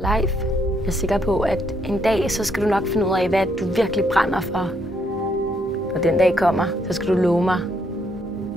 Live. Jeg er sikker på, at en dag, så skal du nok finde ud af, hvad du virkelig brænder for. Og den dag kommer, så skal du love mig,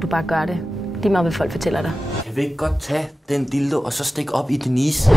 du bare gør det. Lige meget, hvad folk fortæller dig. Jeg vil ikke godt tage den dildo og så stikke op i Denise.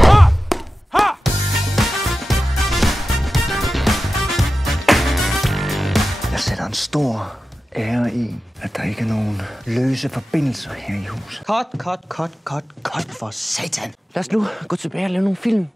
Jeg sætter en stor ære i, at der ikke er nogen løse forbindelser her i huset. Cut, cut, cut, cut, cut for satan. Lad os nu gå tilbage og lave nogle film.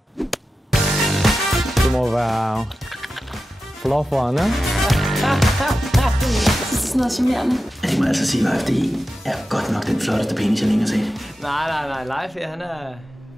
Må være flufferen, ikke? Sådan noget charmerende. Det må jeg altså sige, at FDI er godt nok den flotteste penis, jeg længe har set. Nej, nej, nej. Leif, ja, han er...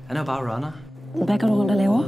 Han er bare runner. Hvad går du rundt og laver?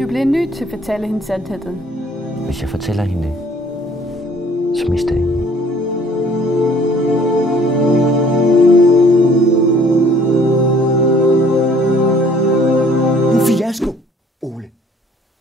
Du bliver nødt til at fortælle hende sandheden. Hvis jeg fortæller hende det, så mister jeg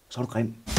Så er du grim.